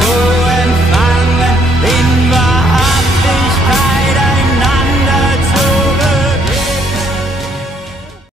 Oh